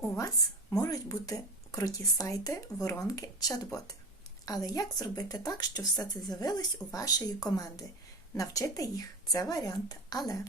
У вас можуть бути круті сайти, воронки, чат-боти. Але як зробити так, щоб все це з'явилось у вашої команди? Навчити їх це варіант, але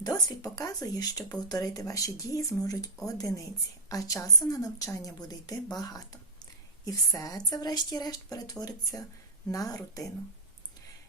досвід показує, що повторити ваші дії зможуть одиниці, а часу на навчання буде йти багато. І все це, врешті-решт, перетвориться на рутину.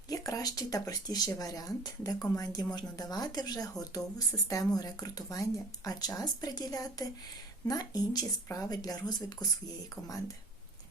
Є кращий та простіший варіант, де команді можна давати вже готову систему рекрутування, а час приділяти на інші справи для розвитку своєї команди.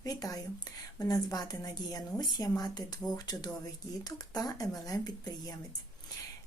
Вітаю! Мене звати Надія Нусь, я мати двох чудових діток та MLM-підприємець.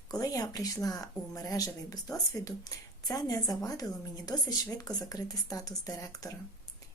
Коли я прийшла у мережевий без досвіду, це не завадило мені досить швидко закрити статус директора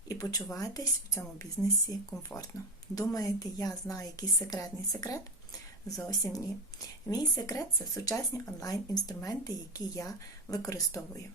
і почуватись в цьому бізнесі комфортно. Думаєте, я знаю якийсь секретний секрет? Зовсім ні. Мій секрет це сучасні онлайн-інструменти, які я використовую.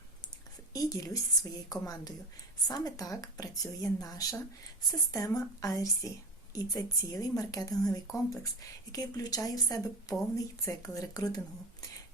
І ділюся своєю командою. Саме так працює наша система ARC. І це цілий маркетинговий комплекс, який включає в себе повний цикл рекрутингу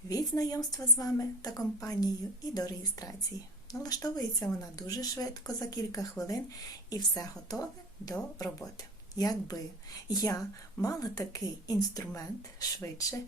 від знайомства з вами та компанією і до реєстрації. Налаштовується вона дуже швидко за кілька хвилин і все готове до роботи. Якби я мала такий інструмент швидше,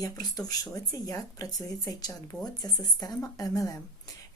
я просто в шоці, як працює цей чат-бот, ця система MLM.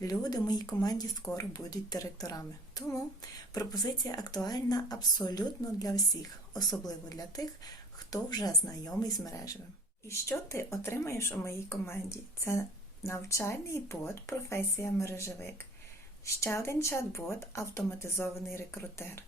Люди в моїй команді скоро будуть директорами. Тому пропозиція актуальна абсолютно для всіх, особливо для тих, хто вже знайомий з мережевим. І що ти отримаєш у моїй команді? Це навчальний бот, професія мережевик, ще один чат-бот, автоматизований рекрутер,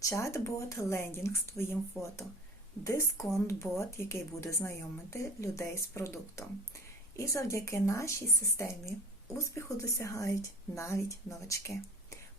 чат-бот лендінг з твоїм фото, дисконт-бот, який буде знайомити людей з продуктом. І завдяки нашій системі успіху досягають навіть новачки.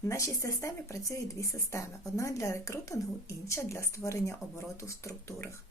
В нашій системі працює дві системи: одна для рекрутингу, інша для створення обороту в структурах.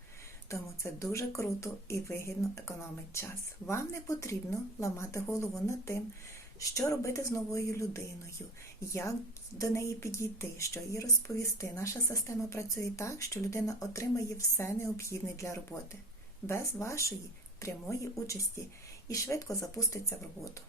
Тому це дуже круто і вигідно економить час. Вам не потрібно ламати голову над тим, що робити з новою людиною, як до неї підійти, що їй розповісти. Наша система працює так, що людина отримає все необхідне для роботи, без вашої прямої участі і швидко запуститься в роботу.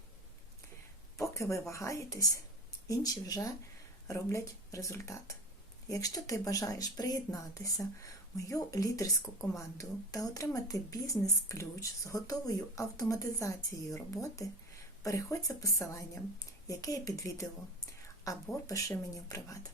Поки ви вагаєтесь, інші вже роблять результат. Якщо ти бажаєш приєднатися в мою лідерську команду та отримати бізнес-ключ з готовою автоматизацією роботи, переходь за посиланням, яке є під відео, або пиши мені в приват.